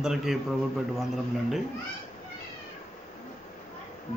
అందరికీ ప్రభు పెట్టి వందరములండి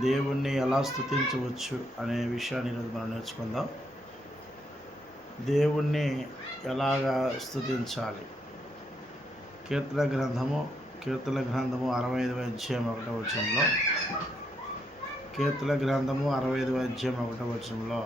దేవుణ్ణి ఎలా స్థుతించవచ్చు అనే విషయాన్ని ఈరోజు మనం నేర్చుకుందాం. దేవుణ్ణి ఎలాగా స్థుతించాలి కీర్తన గ్రంథము కీర్తన గ్రంథము అరవై ఐదు అధ్యాయం ఒకటో వచనంలో కీర్తన గ్రంథము అరవై ఐదు అధ్యాయం ఒకటో వచనంలో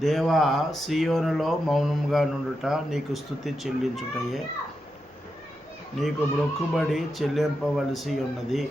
దేవా సియోనులో మౌనంగా నుండుట నీకు స్థుతి చెల్లించుటయే నీకు మొక్కుబడి చెల్లింపవలసి ఉన్నది.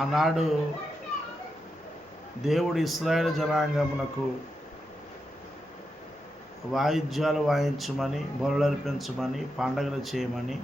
ఆనాడు దేవుడు ఇస్రాయేల్ జనాంగమునకు వాయిద్యాలు వాయించమని బొరలర్పించమని పండగలు చేయమని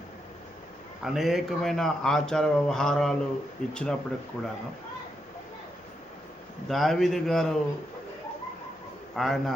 అనేకమైన ఆచార వ్యవహారాలు ఇచ్చినప్పటికి కూడాను దావిది గారు ఆయన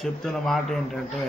చెప్తున్న మాట ఏంటంటే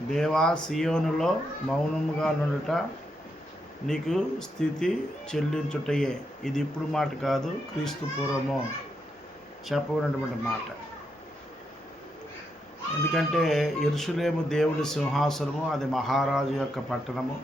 దేవా సియోనులో మౌనముగా నుండుట నీకు స్థితి చెల్లించుటయే. ఇది ఇప్పుడు మాట కాదు క్రీస్తు పూర్వము చెప్పబడినటువంటి మాట. ఎందుకంటే ఇరుషులేము దేవుడి సింహాసనము అది మహారాజు యొక్క పట్టణము.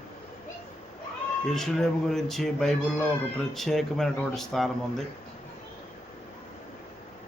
ఇరుషులేము గురించి బైబిల్లో ఒక ప్రత్యేకమైనటువంటి స్థానం ఉంది.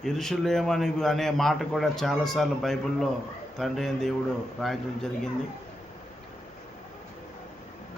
ఎరుషులేము అని అనే మాట కూడా చాలాసార్లు బైబిల్లో తండ్రి అయిన దేవుడు రాయడం జరిగింది.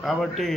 కాబట్టి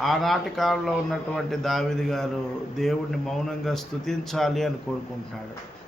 ఆనాటి కాలంలో ఉన్నటువంటి దావిది గారు దేవుడిని మౌనంగా స్తుతించాలి అని కోరుకుంటున్నాడు.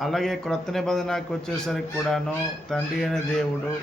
అలాగే క్రొత్త నిబంధనకు వచ్చేసరికి కూడాను తండ్రి అనే దేవుడు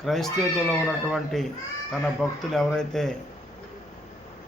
క్రైస్తవులో ఉన్నటువంటి తన భక్తులు ఎవరైతే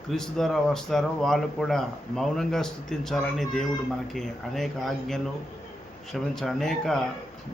క్రీస్తు ద్వారా వస్తారో వాళ్ళు కూడా మౌనంగా స్థుతించాలని దేవుడు మనకి అనేక ఆజ్ఞలు క్షమించిన అనేక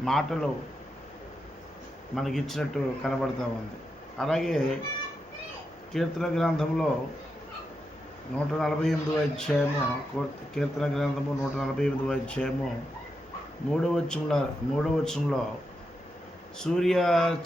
మాటలు మనకి ఇచ్చినట్టు కనబడుతూ ఉంది. అలాగే కీర్తన గ్రంథంలో నూట నలభై ఎనిమిదో అధ్యాయము కీర్తన గ్రంథము నూట నలభై ఎనిమిదో అధ్యాయము మూడవ వచ్చంలో మూడవ వచ్చంలో సూర్య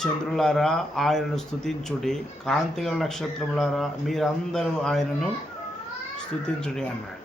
చంద్రులారా ఆయనను స్తుతించుడి కాంతిగల నక్షత్రములారా మీరందరూ ఆయనను స్తుతించుడి అన్నాడు.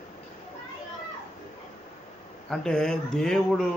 అంటే దేవుడు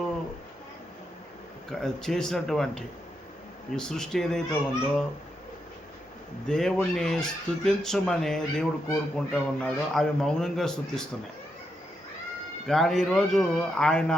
చేసినటువంటి ఈ సృష్టి ఏదైతే ఉందో దేవుణ్ణి స్తుతించమని దేవుడు కోరుకుంటూ ఉన్నాడో అవి మౌనంగా స్తుతిస్తున్నాయి. కానీ ఈరోజు ఆయన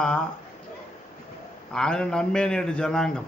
ఆయన నమ్మే నేడు జనాంగం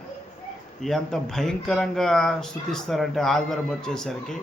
ఎంత భయంకరంగా స్థుతిస్తారంటే ఆదివారం వచ్చేసరికి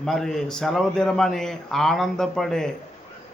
మరి సెలవు దినమని ఆనందపడే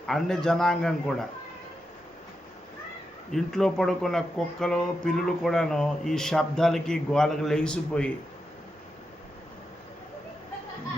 అన్ని జనాంగం కూడా ఇంట్లో పడుకున్న కుక్కలు పిల్లులు కూడాను ఈ శబ్దాలకి గోలకు లెగిసిపోయి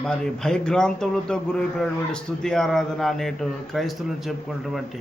మరి భయగ్రాంతములతో గురైపోయినటువంటి స్థుతి ఆరాధన అనేటు క్రైస్తవులు చెప్పుకున్నటువంటి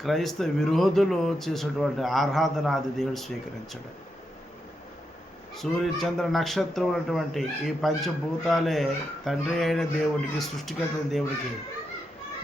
క్రైస్తవ విరోధులు చేసినటువంటి ఆరాధన అది దేవుడు స్వీకరించడం. సూర్య చంద్ర నక్షత్రం ఉన్నటువంటి ఈ పంచభూతాలే తండ్రి అయిన దేవుడికి సృష్టికర్త దేవుడికి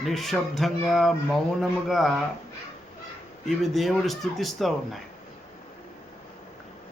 నిశ్శబ్దంగా మౌనముగా ఇవి దేవుడు స్థుతిస్తూ ఉన్నాయి.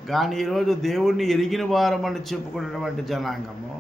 కానీ ఈరోజు దేవుణ్ణి ఎరిగిన వారమని చెప్పుకునేటువంటి జనాంగము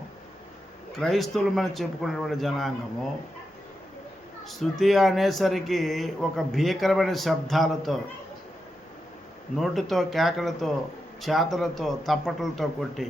క్రైస్తవులు మనం చెప్పుకున్నటువంటి జనాంగము స్థుతి అనేసరికి ఒక భీకరమైన శబ్దాలతో నోటితో కేకలతో చేతలతో తప్పటలతో కొట్టి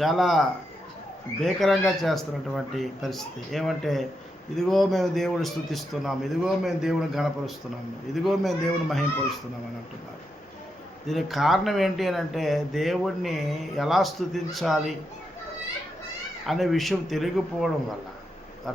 చాలా భీకరంగా చేస్తున్నటువంటి పరిస్థితి. ఏమంటే ఇదిగో మేము దేవుని స్థుతిస్తున్నాము ఇదిగో మేము దేవుని గణపరుస్తున్నాము ఇదిగో మేము దేవుని మహింపరుస్తున్నాము అని అంటున్నారు. దీనికి కారణం ఏంటి అని అంటే దేవుణ్ణి ఎలా స్థుతించాలి అనే విషయం తెలియకపోవడం వల్ల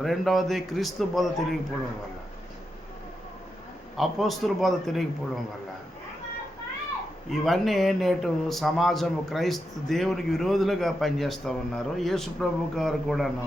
రెండవది క్రీస్తు బోధ తెలియకపోవడం వల్ల అపోస్తుల బోధ తెలియకపోవడం వల్ల ఇవన్నీ నేటు సమాజము క్రైస్త దేవునికి విరోధులుగా పనిచేస్తూ ఉన్నారు. యేసు ప్రభు గారు కూడాను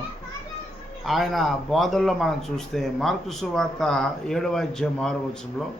ఆయన బోధల్లో మనం చూస్తే మార్కు సువార్త ఏడవ అధ్యాయం ఆరు వచనంలో.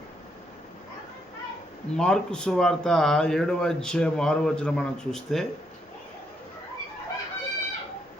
మార్కు సువార్త ఏడవ అధ్యాయం ఆరు వచనం మనం చూస్తే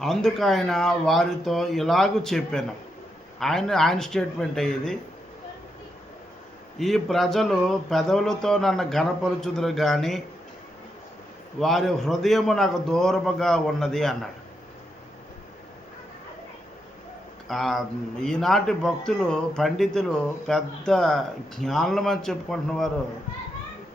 అందుకు ఆయన వారితో ఇలాగూ చెప్పాను. ఆయన ఆయన స్టేట్మెంట్ అయ్యేది ఈ ప్రజలు పెదవులతో నన్ను ఘనపరుచుదురు కానీ వారి హృదయము నాకు దూరముగా ఉన్నది అన్నాడు ఆ, ఈనాటి భక్తులు పండితులు పెద్ద జ్ఞానులమని చెప్పుకుంటున్న వారు.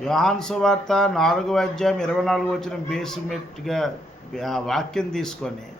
యోహాన్ సువార్త నాలుగు అధ్యాయం ఇరవై నాలుగు వచ్చిన బేసిమెట్గా ఆ వాక్యం తీసుకొని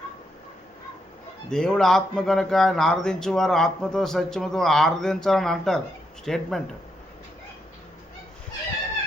దేవుడు ఆత్మ కనుక ఆయన ఆరాధించేవారు ఆత్మతో సత్యముతో ఆరాధించాలని అంటారు. స్టేట్మెంట్.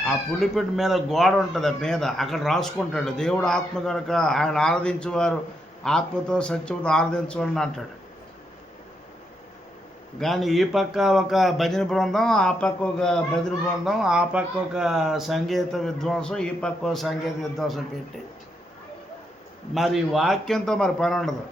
ఆ పులిపెట్టు మీద గోడ ఉంటుంది ఆ మీద అక్కడ రాసుకుంటాడు. దేవుడు ఆత్మ కనుక ఆయన ఆరాధించేవారు ఆత్మతో సత్యముతో ఆరాధించమని అంటాడు. కానీ ఈ పక్క ఒక భజన బృందం ఆ పక్క ఒక భజన బృందం ఆ పక్క ఒక సంగీత విద్వాంసం ఈ పక్క ఒక సంగీత విద్వాంసం పెట్టి మరి వాక్యంతో మరి పని ఉండదు.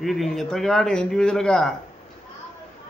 వీడు ఇతగాడు ఇండివిజువల్గా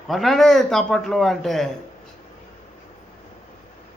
కొనండి తప్పట్లు అంటే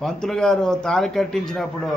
పంతులు గారు తాళి కట్టించినప్పుడు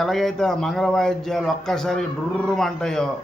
ఎలాగైతే మంగళ వాయిద్యాలు ఒక్కసారి డుర్రం అంటాయో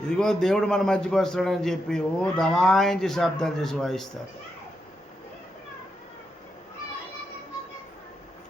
ఇదిగో దేవుడు మన మధ్యకు వస్తాడని చెప్పి ఓ దమాయించి శబ్దాలు చేసి వాయిస్తారు.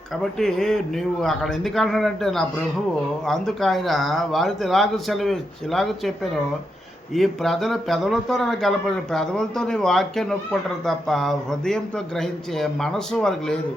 కాబట్టి నువ్వు అక్కడ ఎందుకు అంటున్నాడంటే నా ప్రభువు అందుకు ఆయన వారితో ఇలాగ సెలవు ఇలాగ చెప్పాను. ఈ ప్రజలు పెదవులతో నన్ను కలప పెదవులతో నీ వాక్యం నొప్పుకుంటారు తప్ప హృదయంతో గ్రహించే మనసు వారికి లేదు.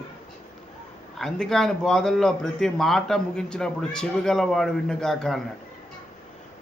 అందుకే ఆయన బోధల్లో ప్రతి మాట ముగించినప్పుడు చెవిగలవాడు విన్నుగాక అన్నాడు.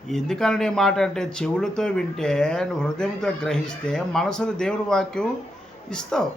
ఎందుకని ఈ మాట అంటే చెవులతో వింటే నువ్వు హృదయంతో గ్రహిస్తే మనసును దేవుడి వాక్యం ఇస్తావు.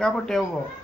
కాబట్టి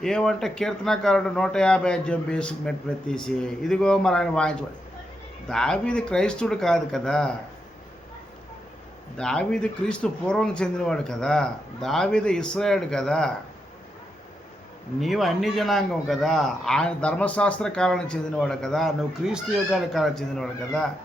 ఏమంటే కీర్తనకారుడు నూట యాభై అధ్యయం బేసిక్ మెట్లు తీసి ఇదిగో మరి ఆయన వాయించబడి దావీది క్రైస్తుడు కాదు కదా. దావీది క్రీస్తు పూర్వం చెందినవాడు కదా. దావీది ఇస్రాయేల్ కదా. నీవు అన్ని జనాంగం కదా ఆయన ధర్మశాస్త్ర కాలానికి చెందినవాడు కదా నువ్వు క్రీస్తు యుగాల కాలానికి చెందినవాడు కదా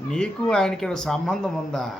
నీకు ఆయనకి సంబంధం ఉందా?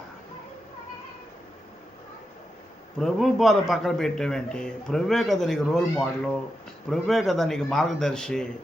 ప్రభు బోధ పక్కన పెట్టేవేంటి ప్రభువే కదా నీకు రోల్ మోడల్ ప్రభువే కదా నీకు మార్గదర్శి.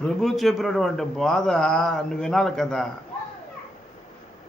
ప్రభు చెప్పినటువంటి బోధ నువ్వు వినాలి కదా.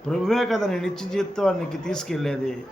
ప్రభువే కదా నీ నిత్య జీవితం నీకు తీసుకెళ్ళేది.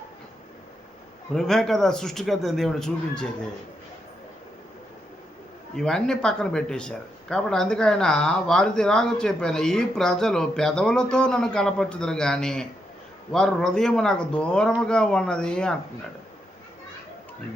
ప్రభువే కదా సృష్టికర్త దేవుడు చూపించేది. ఇవన్నీ పక్కన పెట్టేశారు. కాబట్టి అందుకైనా వారిది వారితో ఇలాగ చెప్పాను ఈ ప్రజలు పెదవులతో నన్ను కనపరచుదురు కానీ వారి హృదయం నాకు దూరముగా ఉన్నది అంటున్నాడు.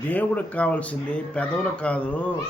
దేవుడికి కావాల్సింది పెదవులు కాదు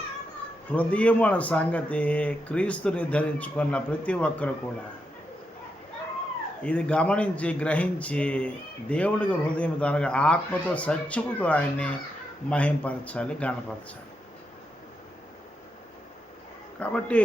హృదయం అనే సంగతి క్రీస్తుని ధరించుకున్న ప్రతి ఒక్కరు కూడా. ఇది గమనించి గ్రహించి దేవుడికి హృదయం తనగా ఆత్మతో సత్యముతో ఆయన్ని మహింపరచాలి గణపరచాలి. కాబట్టి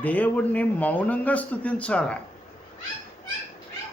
దేవుణ్ణి మౌనంగా స్థుతించాలా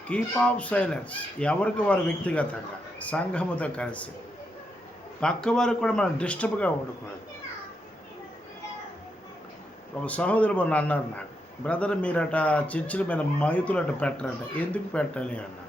కీప్ ఆఫ్ సైలెన్స్ ఎవరికి? వారు వ్యక్తిగతంగా సంఘముతో కలిసి. పక్క వారు కూడా మనం డిస్టర్బ్గా ఉండకూడదు. ఒక సహోదరు మొన్న అన్నారు నాకు బ్రదర్ మీరట చర్చిల మీద మైతులు అట పెట్టరంట. ఎందుకు పెట్టాలి? అన్నారు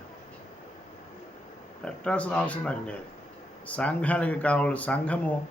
పెట్టాల్సిన అవసరం నాకు లేదు. సంఘానికి కావాలి సంఘము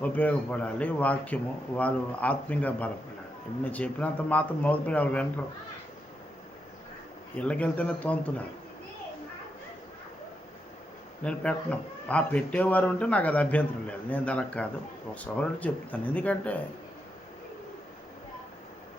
ఉపయోగపడాలి వాక్యము వారు ఆత్మీయంగా బలపడాలి. ఇప్పుడు నేను చెప్పినంత మాత్రం మొదలుపెట్టి వాళ్ళు వినరు. ఇళ్ళకెళ్తేనే తోముతున్నారు నేను పెట్టను. ఆ పెట్టేవారు ఉంటే నాకు అది అభ్యంతరం లేదు. నేను దానికి కాదు. ఒక సోదరుడు చెప్తాను. ఎందుకంటే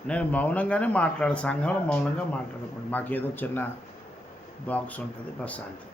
నేను మౌనంగానే మాట్లాడే సంఘంలో మౌనంగా మాట్లాడకూడదు. మాకేదో చిన్న బాక్స్ ఉంటుంది బస్ అంతే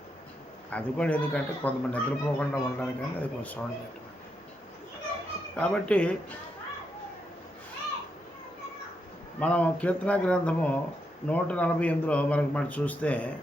అది కూడా ఎందుకంటే కొంతమంది నిద్రపోకుండా ఉండడానికి కానీ అది కొంచెం సౌండ్ పెట్టు కాబట్టి మనం కీర్తన గ్రంథము నూట నలభై ఎనిమిదిలో మనకు మనం చూస్తే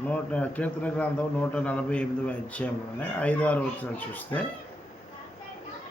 నూట కీర్తన గ్రంథం నూట నలభై ఎనిమిది అధ్యాయంలోనే ఐదు ఆరు వచ్చిన చూస్తే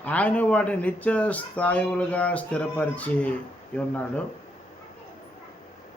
ఆయన వాటి నిత్య స్థాయువులుగా స్థిరపరిచి ఉన్నాడు.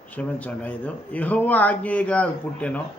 క్షమించండి ఐదు. యహువ ఆజ్ఞేయగా పుట్టెను.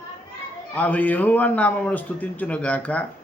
అవి యహువ నామమును స్థుతించునుగాక గాక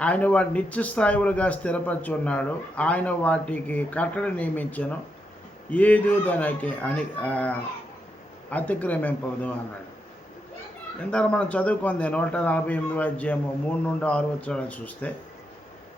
ఆయన వాటి నిత్య స్థాయువులుగా స్థిరపరిచి ఉన్నాడు ఆయన వాటికి కట్టడి నియమించను. ఏదో దానికి అని అతిక్రమింపదు అన్నాడు. ఇందాక మనం చదువుకుంది నూట నలభై ఎనిమిది అధ్యాయము మూడు నుండి ఆరు వచ్చాడని చూస్తే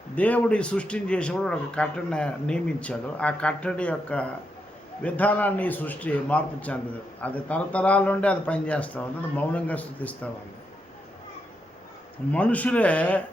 దేవుడు ఈ సృష్టిని చేసినప్పుడు ఒక కట్టడిని నియమించాడు. ఆ కట్టడి యొక్క విధానాన్ని సృష్టి మార్పు చెందదు. అది తరతరాల నుండి అది పనిచేస్తూ ఉంది. మౌనంగా స్థుతిస్తూ ఉంది. మనుషులే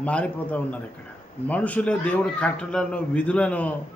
మారిపోతూ ఉన్నారు ఇక్కడ. మనుషులే దేవుడు కట్టడలను విధులను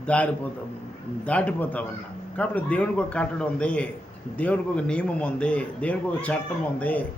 దారిపోతా దాటిపోతూ ఉన్నారు. కాబట్టి దేవునికి ఒక కట్టడం ఉంది దేవునికి ఒక నియమం ఉంది దేవునికి ఒక చట్టం ఉంది.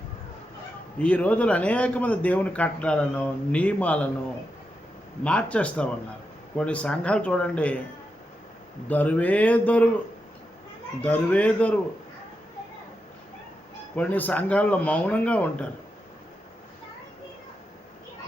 ఈ రోజులు అనేక మంది దేవుని కట్టడాలను నియమాలను మార్చేస్తామన్నారు కొన్ని సంఘాలు చూడండి దరువే దరువు దరువే దరువు. కొన్ని సంఘాల్లో మౌనంగా ఉంటారు.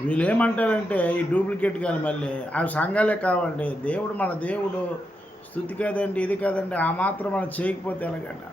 వీళ్ళు ఏమంటారంటే ఈ డూప్లికేట్ కానీ మళ్ళీ ఆ సంఘాలే కావండి. దేవుడు మన దేవుడు స్థుతి కాదండి ఇది కాదండి ఆ మాత్రం మనం చేయకపోతే ఎలాగండి?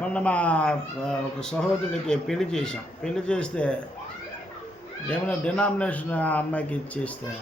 మొన్న మా ఒక సహోదరుడికి పెళ్ళి చేసాం పెళ్ళి చేస్తే ఏమైనా డినామినేషన్ అమ్మాయికి ఇచ్చేస్తే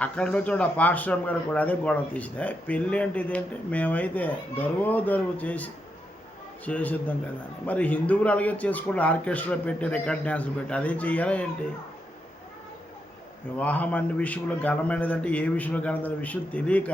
అక్కడ చూడ ఆ పాస్టర్ గారు కూడా అదే గొడవ తీసింది. పెళ్ళి అంటే ఇదేంటి? మేమైతే దరువు దరువు చేసి చేసిద్దాం కదా అని. మరి హిందువులు అలాగే చేసుకోండి ఆర్కెస్ట్రా పెట్టి రికార్డ్ డ్యాన్సులు పెట్టి. అదే చేయాలి ఏంటి? వివాహం అన్ని విషయంలో ఘనమైనదంటే ఏ విషయంలో ఘనమైన విషయం తెలియక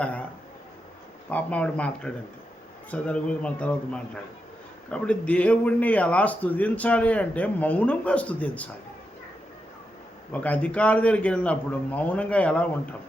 పాపం ఆవిడ మాట్లాడింది. సో దాని గురించి మన తర్వాత మాట్లాడు కాబట్టి దేవుణ్ణి ఎలా స్థుతించాలి అంటే మౌనంగా స్థుతించాలి ఒక అధికారి దగ్గరికి వెళ్ళినప్పుడు మౌనంగా ఎలా ఉంటాం?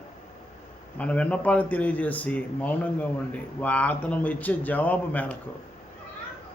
మన విన్నపాలు తెలియజేసి మౌనంగా ఉండి వా- అతను ఇచ్చే జవాబు మేరకు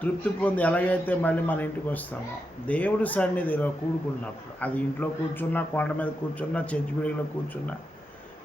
తృప్తి పొంది ఎలాగైతే మళ్ళీ మన ఇంటికి వస్తామో దేవుడి సన్నిధిలో కూడుకున్నప్పుడు అది ఇంట్లో కూర్చున్నా కొండ మీద కూర్చున్నా చర్చి బిడిలో కూర్చున్నా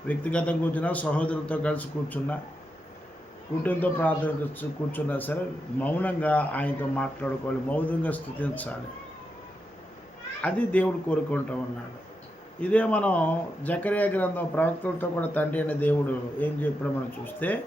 వ్యక్తిగతంగా కూర్చున్నా సహోదరులతో కలిసి కూర్చున్నా కుటుంబంతో ప్రార్థన కూర్చున్నా సరే మౌనంగా ఆయనతో మాట్లాడుకోవాలి మౌనంగా స్థుతించాలి. అది దేవుడు కోరుకుంటూ ఉన్నాడు. ఇదే మనం జకరియా గ్రంథం ప్రవక్తలతో కూడా తండ్రి అనే దేవుడు ఏం చెప్పాడో మనం చూస్తే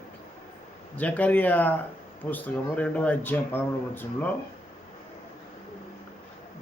జకరియా పుస్తకము రెండవ అధ్యాయం పదమూడవ వచనంలో.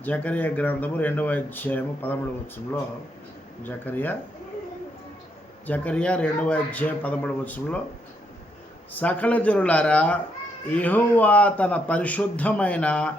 జకరియా గ్రంథము రెండవ అధ్యాయము పదమూడవ వచనంలో. జకరియా. జకరియా రెండవ అధ్యాయం పదమూడవ వచనంలో. సకల జనులారా యెహోవా తన పరిశుద్ధమైన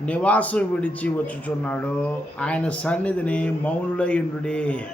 నివాసం విడిచి వచ్చుచున్నాడు. ఆయన సన్నిధిని మౌనులయుండుడి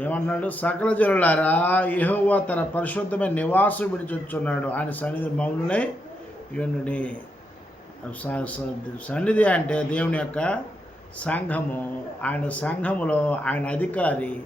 ఏమన్నాడు సకల జనులారా ఇహోవా తన పరిశుద్ధమైన నివాసం విడిచొచ్చున్నాడు ఆయన సన్నిధి మౌనులై యుండుడి సన్నిధి అంటే దేవుని యొక్క సంఘము. ఆయన సంఘములో ఆయన అధికారి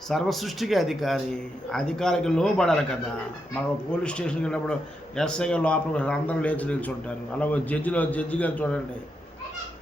సర్వసృష్టికి అధికారి అధికారికి లోబడాలి కదా. మనం పోలీస్ స్టేషన్కి వెళ్ళినప్పుడు ఎస్ఐగా లోపల అందరూ లేచి నిల్చుంటారు. అలాగే జడ్జిలో జడ్జి గారు చూడండి.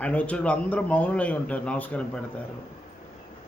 ఆయన వచ్చేటప్పుడు అందరూ మౌనులై ఉంటారు నమస్కారం పెడతారు.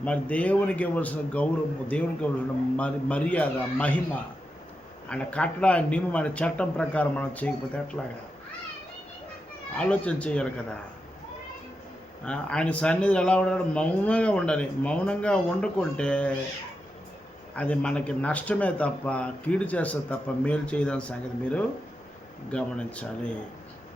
మరి దేవునికి ఇవ్వాల్సిన గౌరవం దేవునికి ఇవ్వాల్సిన మరి మర్యాద మహిమ ఆయన కట్టడ నియమం ఆయన చట్టం ప్రకారం మనం చేయకపోతే ఎట్లాగా? ఆలోచన చేయాలి కదా. ఆయన సన్నిధి ఎలా ఉండాలి? మౌనంగా ఉండాలి. మౌనంగా వండుకుంటే అది మనకి నష్టమే తప్ప కీడు చేస్తే తప్ప మేలు చేయదని సంగతి మీరు గమనించాలి.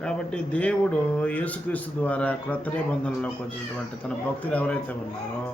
కాబట్టి దేవుడు యేసుక్రీస్తు ద్వారా క్రొత్త నిబంధనలోకి వచ్చినటువంటి తన భక్తులు ఎవరైతే ఉన్నారో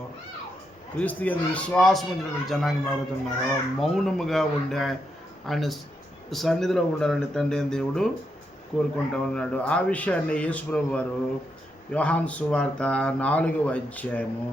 క్రీస్తు అని విశ్వాసం ఉన్నటువంటి జనాంగం ఎవరైతే మౌనముగా ఉండే ఆయన సన్నిధిలో ఉండాలని తండ్రి దేవుడు కోరుకుంటూ ఉన్నాడు. ఆ విషయాన్ని యేసుప్రభు వారు యోహాన్ సువార్త నాలుగవ అధ్యాయము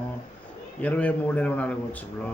ఇరవై మూడు ఇరవై నాలుగు వచ్చంలో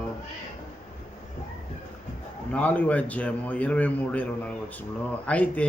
నాలుగు అధ్యాయము ఇరవై మూడు ఇరవై నాలుగు వచ్చంలో అయితే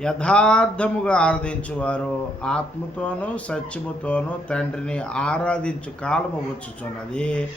యథార్థముగా ఆరాధించువారు. ఆత్మతోనూ సత్యముతోనూ తండ్రిని ఆరాధించు కాలము వచ్చుచున్నది.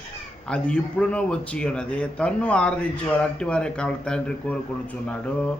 అది ఇప్పుడునూ వచ్చి ఉన్నది తన్ను ఆరాధించేవారు అట్టివారే కావాలి తండ్రి కోరుకొనుచున్నాడు.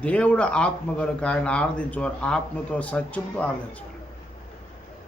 దేవుడు ఆత్మ కనుక ఆయన ఆరాధించేవారు ఆత్మతో సత్యంతో ఆరాధించేవారు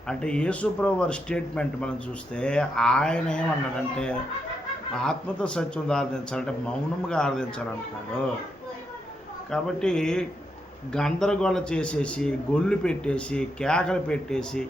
అంటే యేసుప్రభు వారి స్టేట్మెంట్ మనం చూస్తే ఆయన ఏమన్నాడంటే ఆత్మతో సత్యం ఆరాధించాలంటే మౌనంగా ఆరాధించాలంటున్నాడు. కాబట్టి గందరగోళ చేసేసి గొల్లు పెట్టేసి కేకలు పెట్టేసి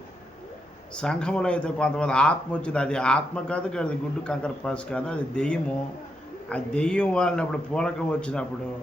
సంఘములో అయితే కొంతమంది ఆత్మ వచ్చింది. అది ఆత్మ కాదు కాదు గుడ్డు కంకర పాస్ కాదు అది దెయ్యము. ఆ దెయ్యం వాళ్ళినప్పుడు పూలకం వచ్చినప్పుడు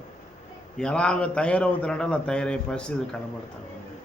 ఎలాగ తయారవుతున్నాడో అలా తయారయ్యే పరిస్థితి కనబడతా ఉంది.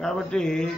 కాబట్టి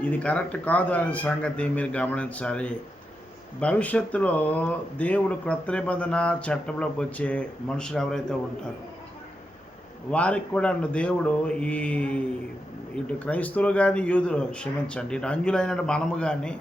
ఇది కరెక్ట్ కాదు అనే సంగతి మీరు గమనించాలి. భవిష్యత్తులో దేవుడు క్రొత్త నిబంధన చట్టంలోకి వచ్చే మనుషులు ఎవరైతే ఉంటారో వారికి కూడా దేవుడు ఈ ఇటు క్రైస్తవులు కానీ యూదులు క్షమించండి ఇటు అంజులైన మనము కానీ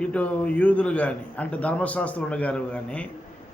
ఇటు యూదులు కానీ అంటే ధర్మశాస్త్రులు గారు కానీ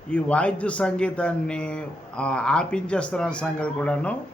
ఈ వాయిద్య సంగీతాన్ని ఆపించేస్తున్న సంగతి కూడాను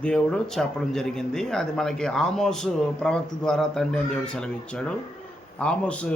దేవుడు చెప్పడం జరిగింది. అది మనకి ఆమోసు ప్రవక్త ద్వారా తండ్రి అని దేవుడు సెలవిచ్చాడు. ఆమోసు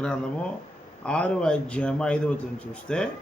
గ్రంథము ఆరు అధ్యాయం ఐదు చూస్తే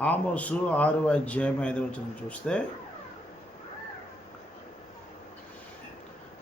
ఆమోసు ఆరు అధ్యాయం ఐదు చూస్తే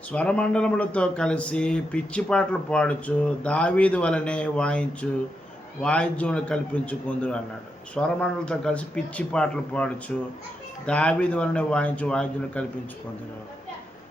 స్వరమండలములతో కలిసి పిచ్చి పాటలు పాడుచు దావీదు వలనే వాయించు వాయిద్యములు కల్పించుకుందు అన్నాడు. స్వరమండలతో కలిసి పిచ్చి పాటలు పాడుచు దావీదు వలనే వాయించు వాయిద్యులు కల్పించుకుందురు.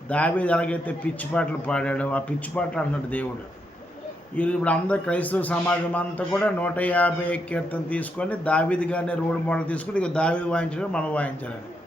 దావీది ఎలాగైతే పిచ్చి పాటలు పాడాడో ఆ పిచ్చి పాటలు అన్నాడు దేవుడు. వీళ్ళు ఇప్పుడు అందరు క్రైస్తవ సమాజం అంతా కూడా నూట యాభై కీర్తన తీసుకొని దావీది గారిని రోడ్డు మోడల్ తీసుకుని ఇక దావీది వాయించడం మనం వాయించాలని.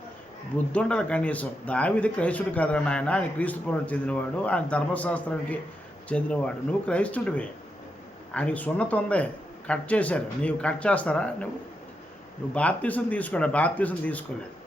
బుద్ధుండదు కనీసం. దావిది క్రైస్తుడు కదరా నాయన. ఆయన క్రీస్తుపురం చెందినవాడు ఆయన ధర్మశాస్త్రానికి చెందినవాడు. నువ్వు క్రైస్తుడివే. ఆయనకి సున్నత ఉందే. కట్ చేశారు. నీవు కట్ చేస్తారా? నువ్వు నువ్వు బాప్తీసం తీసుకోలే. బాప్తీసం తీసుకోలేదు.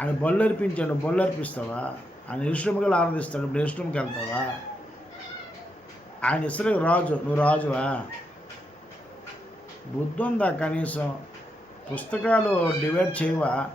ఆయన బొల్లు అర్పించాడు బొల్లు అర్పిస్తావా ఆయన ఇష్టముగా ఆరాధిస్తాడు. ఇప్పుడు ఇష్టంకి వెళ్తావా? ఆయన ఇసరు రాజు. నువ్వు రాజువా? బుద్ధి ఉందా కనీసం? పుస్తకాలు డివైడ్ చేయవా?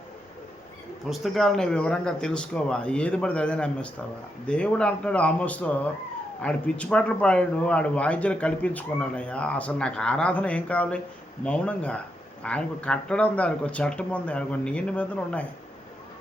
పుస్తకాలని వివరంగా తెలుసుకోవా? ఏది పడితే అదే నమ్మేస్తావా? దేవుడు అంటున్నాడు ఆమోస్తో ఆడు పిచ్చిపాట్లు పాడాడు ఆడు వాయిద్యాలు కల్పించుకున్నాడయ్యా. అసలు నాకు ఆరాధన ఏం కావాలి? మౌనంగా. ఆయనకు కట్టడం ఉంది ఆయనకు చట్టం ఉంది ఆయనకు నీళ్ళు మీదలు ఉన్నాయి.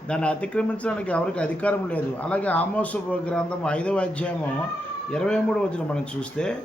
దాన్ని అతిక్రమించడానికి ఎవరికి అధికారం లేదు. అలాగే ఆమోసు గ్రంథం ఐదవ అధ్యాయము ఇరవై మూడు వచ్చిన మనం చూస్తే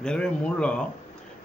ఇరవై మూడులో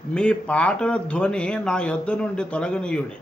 మీ పాటల ధ్వని నా యొద్ద నుండి తొలగనీయుడి.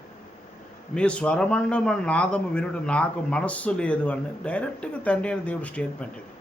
మీ స్వరమండమ నాదము వినుడు నాకు మనస్సు లేదు అని డైరెక్ట్గా తండ్రి అయిన దేవుడు స్టేట్మెంట్ ఇది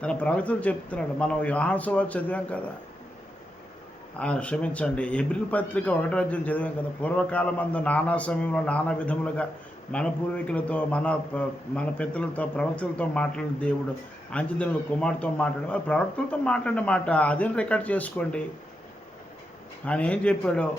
తన ప్రవక్తలు చెప్తున్నాడు మనం యోహాన్సభ చదివాం కదా. క్షమించండి ఎబ్రిల్ పత్రిక ఒకటో రాజ్యం చదివాం కదా. పూర్వకాలం అందు నానా సమయంలో నానా విధములుగా మన పూర్వీకులతో మన మన పెద్దలతో ప్రవక్తలతో మాట్లాడిన దేవుడు అంచెదనులు కుమార్తో మాట్లాడి మరి ప్రవక్తలతో మాట్లాడిన మాట అదే రికార్డ్ చేసుకోండి? ఆయన ఏం చెప్పాడు?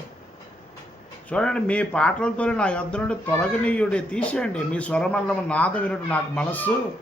చూడండి మీ పాటలతోనే నా యొద్ద నుండి తొలగనీయుడే. తీసేయండి. మీ స్వరమండలం నాద వినడు నాకు మనస్సు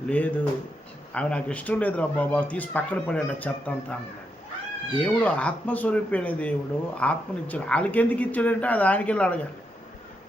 లేదు. అవి నాకు ఇష్టం లేదురా బాబా. తీసి పక్కన పడాడు చెత్త అంతా అన్నాడు దేవుడు ఆత్మస్వరూపైన దేవుడు ఆత్మనిచ్చాడు వాళ్ళకి ఎందుకు ఇచ్చాడంటే అది ఆయనకి వెళ్ళి అడగాలి.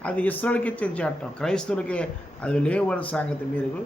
అది ఇస్రాయల్కి ఇచ్చిన చట్టం. క్రైస్తవులకే అది లేవు అనే సంగతి మీరు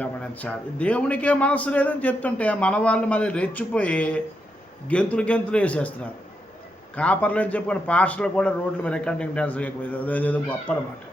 గమనించాలి. దేవునికే మనసు లేదని చెప్తుంటే మన వాళ్ళు మళ్ళీ రెచ్చిపోయి గెంతులు గెంతులు వేసేస్తున్నారు. కాపర్లు అని చెప్పుకొని పాస్టర్లు కూడా రోడ్ల మీద రికార్డింగ్ డ్యాన్స్ ఏదో గొప్ప అనమాట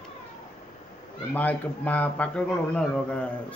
మా యొక్క మా పక్కన కూడా ఉన్నాడు ఒక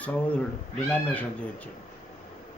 సహోదరుడు డినామినేషన్ చేయొచ్చు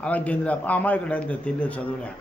అలా గెంతులు అమాయకుడు అంతే తెలియదు చదువులే.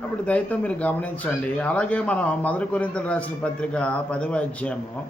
కాబట్టి దయతో మీరు గమనించండి. అలాగే మనం మధుర కొరింతలు రాసిన పత్రిక పదవ అధ్యాయము.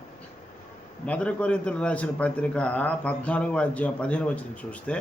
మధుర కొరింతలు రాసిన పత్రిక పద్నాలుగవ అధ్యాయం పదిహేను వచ్చిన చూస్తే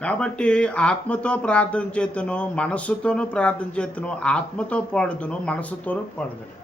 కాబట్టి ఆత్మతో ప్రార్థన చేతును మనస్సుతోనూ ప్రార్థన చేతును ఆత్మతో పాడుదును మనస్సుతోనూ పాడుదడు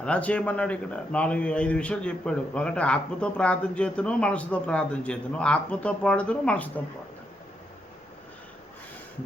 అలా చేయమన్నాడు ఇక్కడ. నాలుగు ఐదు విషయాలు చెప్పాడు. ఒకటి ఆత్మతో ప్రార్థన చేతును మనసుతో ప్రార్థన చేతును. ఆత్మతో పాడుదును మనసుతో పాడుదును.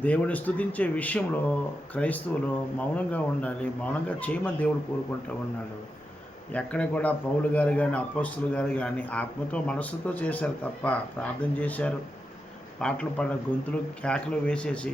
దేవుని స్థుతించే విషయంలో క్రైస్తవులు మౌనంగా ఉండాలి మౌనంగా చేయమని దేవుడు కోరుకుంటూ ఉన్నాడు. ఎక్కడ కూడా పౌలు గారు కానీ అపోస్తులు గారు కానీ ఆత్మతో మనస్సుతో చేశారు తప్ప ప్రార్థన చేశారు. పాటలు పాడ గొంతులు కేకలు వేసేసి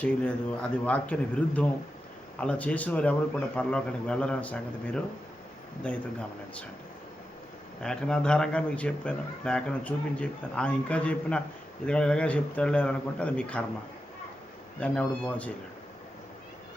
చేయలేదు. అది వాక్యని విరుద్ధం. అలా చేసిన వారు ఎవరు కూడా పరలోకానికి వెళ్ళరన్న సంగతి మీరు దయతో గమనించండి. లేఖనాధారంగా మీకు చెప్పాను. లేఖనం చూపించి చెప్పాను. ఆ ఇంకా చెప్పిన ఇది ఇలాగా చెప్తాడులే అనుకుంటే అది మీ కర్మ. దాన్ని ఎవడు బాగు చేయలేడు.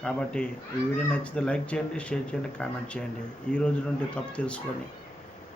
కాబట్టి ఈ వీడియో నచ్చితే లైక్ చేయండి షేర్ చేయండి కామెంట్ చేయండి. ఈ రోజు నుండి తప్పు తెలుసుకొని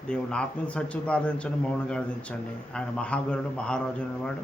దేవుని ఆత్మ సత్యత ఆరాధించండి మౌనంగా ఆరాధించండి. ఆయన మహాగరుడు మహారాజు అనేవాడు.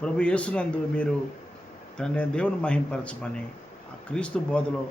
ప్రభు యేసునందు మీరు తండ్రి దేవుని మహింపరచమని ఆ క్రీస్తు బోధలో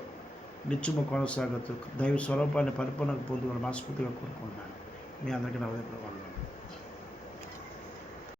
నిత్యము కొనసాగుతూ దైవ స్వరూపాన్ని పరిపూర్ణంగా పొందుకొని మనస్ఫూర్తిగా కోరుకుంటున్నాను. మీ అందరికీ నవదే ప్రభావం